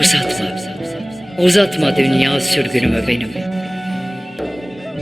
uzatma. Uzatma dünya sürgünümü benim.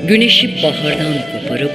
Güneşi bahardan koparıp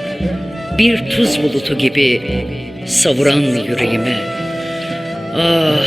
bir tuz bulutu gibi savuran yüreğime. Ah,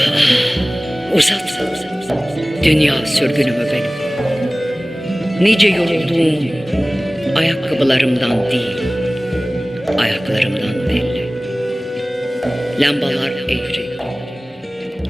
uzatma. Dünya sürgünümü benim. Nice yorulduğum ayakkabılarımdan değil, ayaklarımdan belli. Lambalar eğri,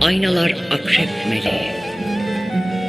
aynalar akrep meleği.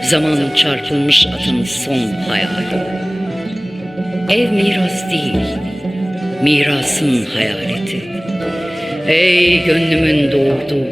Zaman çarpılmış atın son hayali. Ev miras değil, mirasın hayaleti. Ey gönlümün doğurduğu,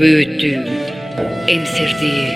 büyüttüğü, emzirdiği,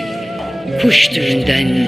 kuş tüyünden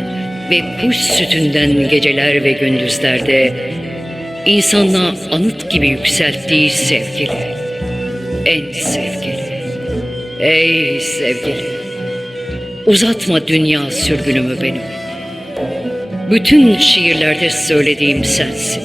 ve kuş sütünden geceler ve gündüzlerde insanlığa anıt gibi yükselttiği sevgili, en sevgili, ey sevgili, uzatma dünya sürgünümü benim. Bütün şiirlerde söylediğim sensin.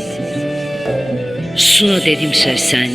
Suna dedimse sen,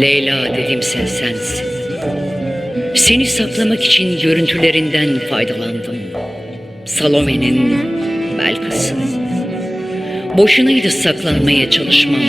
Leyla dedimse sensin. Seni saklamak için görüntülerinden faydalandım. Salome'nin Belkıs'ın. Boşunaydı saklanmaya çalışmam.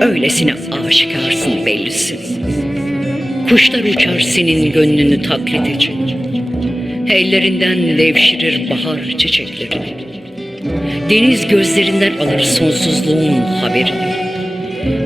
Öylesine aşikarsın bellisin. Kuşlar uçar senin gönlünü taklit için. Ellerinden devşirir bahar çiçeklerini. Deniz gözlerinden alır sonsuzluğun haberini.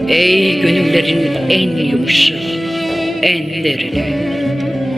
Ey gönüllerin en yumuşak, en derini.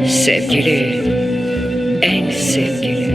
Sevgili, en sevgili.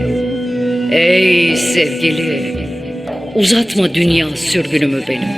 Ey sevgili, uzatma dünya sürgünümü benim.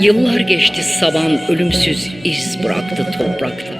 Yıllar geçti saban ölümsüz iz bıraktı toprakta.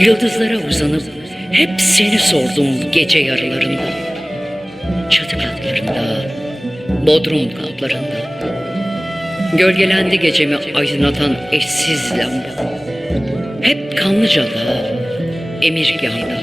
Yıldızlara uzanıp hep seni sordum gece yarılarında. Çatı katlarında, bodrum katlarında. Gölgelendi gecemi aydınlatan eşsiz lamba. Hep Kanlıca'da, Emirgan'da,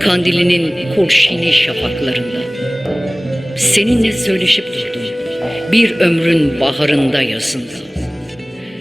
kandilinin kurşini şafaklarında. Seninle söyleşip durdum, bir ömrün baharında yazında.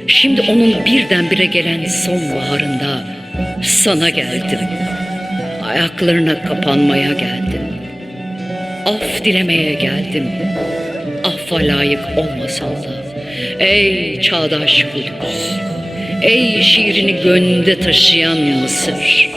Şimdi onun birdenbire gelen sonbaharında sana geldim. Ayaklarına kapanmaya geldim. Af dilemeye geldim. Affa layık olmasam da. Ey çağdaş Kudüs. Ey şiirini gönlünde taşıyan Mısır.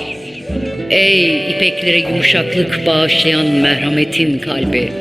Ey ipeklere yumuşaklık bağışlayan merhametin kalbi.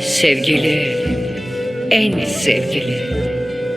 Sevgili, en sevgili.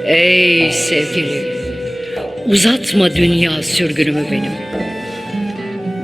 Ey sevgili. Uzatma dünya sürgünümü benim.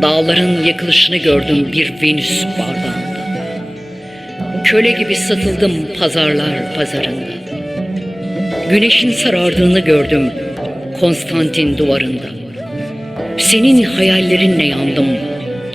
Dağların yakılışını gördüm bir Venüs bardağında. Köle gibi satıldım pazarlar pazarında. Güneşin sarardığını gördüm Konstantin duvarında. Senin hayallerinle yandım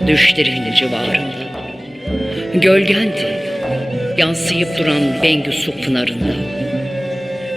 düşlerin civarında. Gölgendi yansıyıp duran Bengüsü pınarında.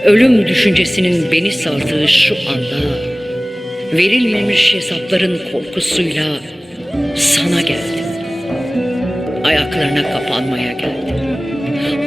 Ölüm düşüncesinin beni sardığı şu anda verilmemiş hesapların korkusuyla sana geldim. Ayaklarına kapanmaya geldim.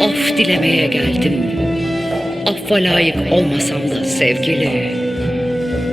Af dilemeye geldim. Affa layık olmasam da sevgili,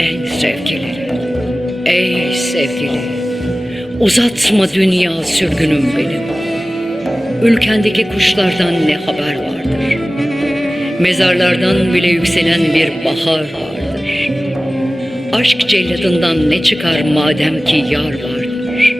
en sevgili, ey sevgili, uzatma dünya sürgünüm benim. Ülkendeki kuşlardan ne haber vardır? Mezarlardan bile yükselen bir bahar vardır. Aşk celladından ne çıkar madem ki yar vardır.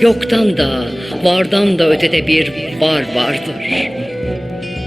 Yoktan da, vardan da ötede bir var vardır.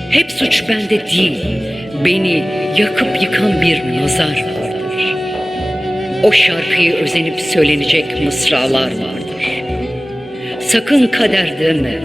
Hep suç bende değil, beni yakıp yıkan bir nazar vardır. O şarkıyı özenip söylenecek mısralar vardır. Sakın kader deme,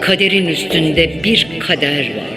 kaderin üstünde bir kader vardır.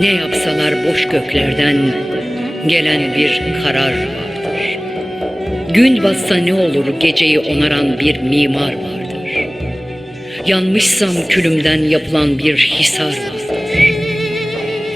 Ne yapsalar boş göklerden gelen bir karar vardır. Gün batsa ne olur geceyi onaran bir mimar vardır. Yanmışsam külümden yapılan bir hisar vardır.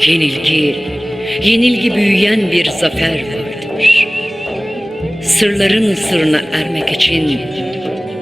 Yenilgi, yenilgi büyüyen bir zafer vardır. Sırların sırrına ermek için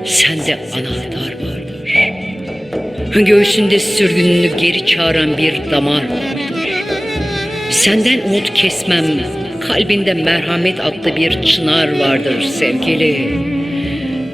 sende anahtar vardır. Göğsünde sürgününü geri çağıran bir damar vardır. Senden umut kesmem, kalbinde merhamet adlı bir çınar vardır sevgili.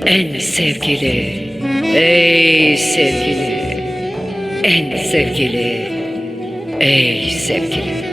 En sevgili, ey sevgili, en sevgili, ey sevgili.